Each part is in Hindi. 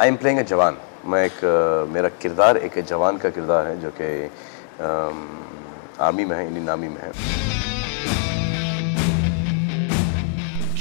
आई एम प्लेइंग अ जवान मैं एक मेरा किरदार एक जवान का किरदार है जो कि आर्मी में है इंडियन आर्मी में है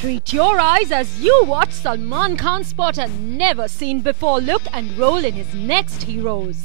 Treat your eyes as you watch Salman Khan spot a never seen before look and role in his next heroes.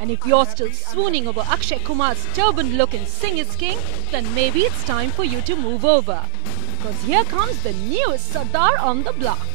And if you're still swooning over Akshay Kumar's turban look in Sing is King, then maybe it's time for you to move over. Because here comes the newest Sardar on the block.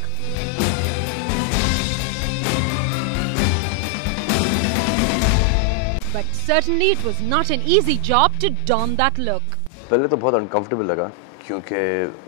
But certainly it was not an easy job to don that look. पहले तो बहुत अनकंफर्टेबल लगा क्योंकि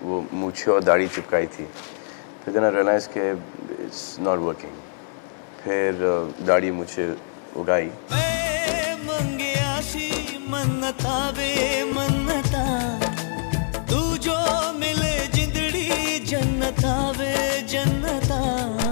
वो मूछे और दाढ़ी चिपकाई थी फिर देन रियलाइज़ के इट्स नॉट वर्किंग फिर अ, दाढ़ी मुझे उगाई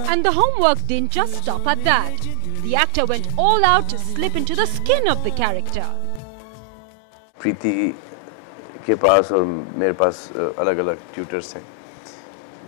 And the homework didn't just stop at that. The actor went all out to slip into the skin of the character. प्रीति के पास और मेरे पास अलग अलग ट्यूटर्स हैं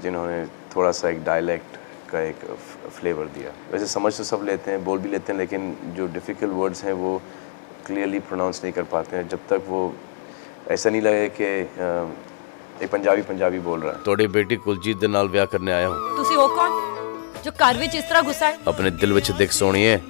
जिन्होंने थोड़ा सा एक डायलेक्ट का एक फ्लेवर दिया वैसे समझ तो सब लेते हैं बोल भी लेते हैं लेकिन जो डिफ़िकल्ट वर्ड्स हैं वो क्लियरली प्रोनाउंस नहीं कर पाते हैं जब तक वो ऐसा नहीं लगे कि ਤੇ ਪੰਜਾਬੀ ਪੰਜਾਬੀ ਬੋਲ ਰਹਾ। ਹੈ ਤੁਹਾਡੇ ਬੇਟੀ ਕੁਲਜੀਤ ਦੇ ਨਾਲ ਵਿਆਹ ਕਰਨ ਆਇਆ ਹਾਂ। ਤੁਸੀਂ ਉਹ ਕੌਣ? ਜੋ ਘਰ ਵਿੱਚ ਇਸ ਤਰ੍ਹਾਂ ਗੁੱਸਾ ਹੈ? ਆਪਣੇ ਦਿਲ ਵਿੱਚ ਦਿਖ ਸੋਣੀ ਹੈ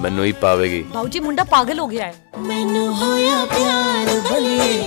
ਮੈਨੂੰ ਹੀ ਪਾਵੇਗੀ। ਬਾਊ ਜੀ ਮੁੰਡਾ ਪਾਗਲ ਹੋ ਗਿਆ ਹੈ। ਮੈਨੂੰ ਹੋਇਆ ਪਿਆਰ ਬਲੀਏ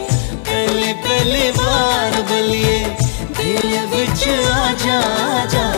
ਪਹਿਲੇ ਪਹਿਲੇ ਵਾਰ ਬਲੀਏ। ਦਿਲ ਵਿੱਚ ਆ ਜਾ ਜਾ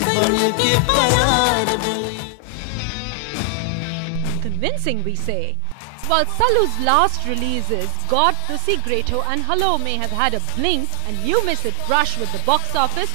ਬਣ ਕੇ ਪਰਾਰ ਬਲੀਏ। convincing we say While Salu's last releases, God, Pussy Greto, and Hello may have had a blink and you miss it brush with the box office,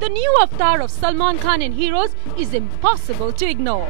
the new avatar of Salman Khan in Heroes is impossible to ignore.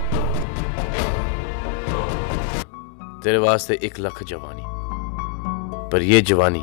तेरे वास्ते एक लख जवानी पर ये जवानी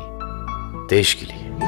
देश के लिए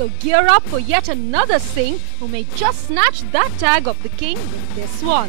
So gear up for yet another Singh who may just snatch that tag of the king with this one.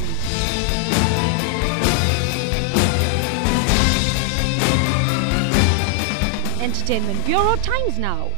Entertainment Bureau Times Now.